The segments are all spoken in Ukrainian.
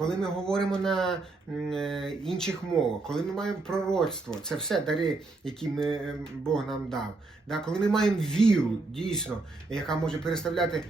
коли ми говоримо на е, інших мовах, коли ми маємо пророцтво, це все дари, які ми, е, Бог нам дав. Да? Коли ми маємо віру, дійсно, яка може переставляти,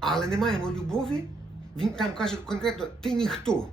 але не маємо любові, він там каже конкретно, ти ніхто.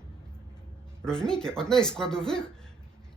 Розумієте? Одна із складових,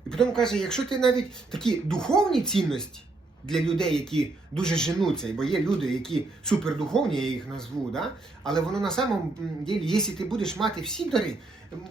і потім каже, якщо ти навіть такі духовні цінності для людей, які дуже женуться, бо є люди, які супердуховні, я їх назву, да? але воно на самому ділі, якщо ти будеш мати всі дари,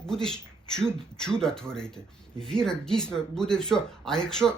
будеш чуд, чуда творити. Віра дійсно буде все. А якщо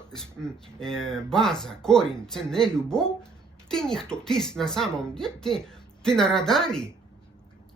е, база, корінь це не любов, ти ніхто. Ти на самому ділі, ти, ти на радарі,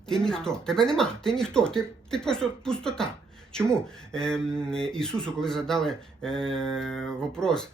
ти Нема. ніхто. Тебе нема, ти ніхто, ти, ти просто пустота. Чому ем, Ісусу, коли задали е, вопрос, е,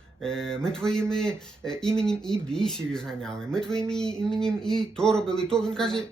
ми твоїми е, іменем і бісів ізганяли, ми твоїм іменем і то робили, і то він каже,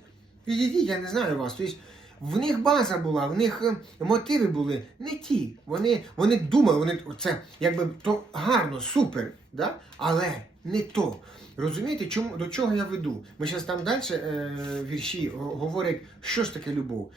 підійдіть, я не знаю вас. Тобто, в них база була, в них е, мотиви були не ті. Вони, вони думали, вони це якби то гарно, супер, да? але не то. Розумієте, чому до чого я веду? Ми зараз там далі е, вірші говорять, що ж таке любов.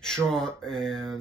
Що е, е, е,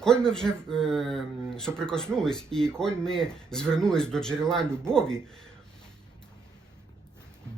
коль ми вже е, соприкоснулись і коль ми звернулись до джерела любові,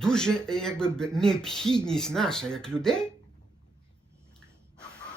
дуже е, якби необхідність наша як людей,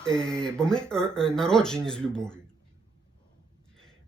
е, бо ми е, е, народжені з любов'ю.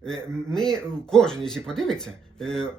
Е, Ми, кожен, якщо подивиться, е,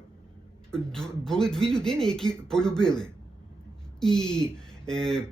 були дві людини, які полюбили. І е,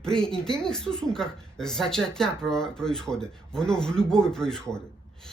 при інтимних стосунках зачаття про, происходить, воно в любові происходить.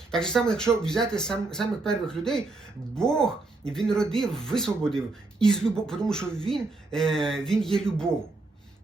Так само, якщо взяти сам, самих перших людей, Бог він родив, висвободив із любов, тому що він, е, він є любов.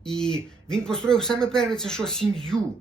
І він построїв саме перше, це що сім'ю,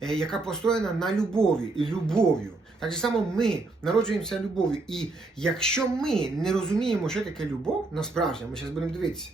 е, яка построєна на любові любов'ю. Так само ми народжуємося любов'ю. І якщо ми не розуміємо, що таке любов, насправді, ми зараз будемо дивитися.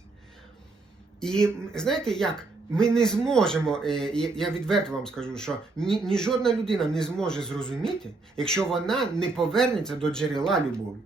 І знаєте як? Ми не зможемо, е, я відверто вам скажу, що ні, ні жодна людина не зможе зрозуміти, якщо вона не повернеться до джерела любові.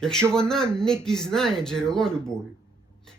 Якщо вона не пізнає джерело любові,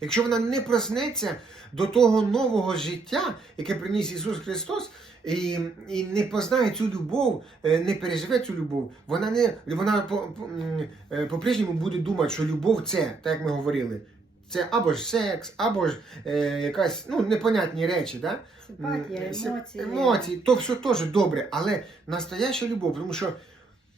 якщо вона не проснеться до того нового життя, яке приніс Ісус Христос, і, і не познає цю любов, е, не переживе цю любов, вона не вона по, по, м, е, по-прежньому буде думати, що любов це, так як ми говорили, це або ж секс, або ж е, якась ну, непонятні речі. Да? Симпатія, емоції. емоції, то все теж добре, але настояща любов, тому що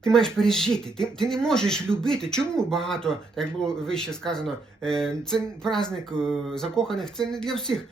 ти маєш пережити, ти, ти не можеш любити. Чому багато, як було вище сказано, е, це праздник е, закоханих, це не для всіх.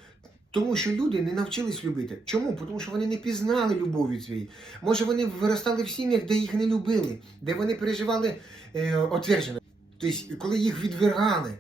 Тому що люди не навчились любити. Чому? Тому що вони не пізнали любові цієї. Може, вони виростали в сім'ях, де їх не любили, де вони переживали е, отвержено. Тобто, коли їх відвергали,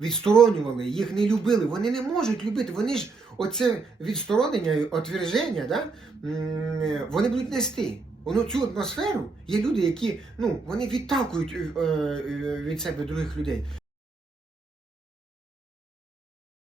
відсторонювали, їх не любили, вони не можуть любити. Вони ж оце відсторонення, отверження, да, е, вони будуть нести. Воно цю атмосферу є люди, які ну, вони відталкують е, е, від себе других людей.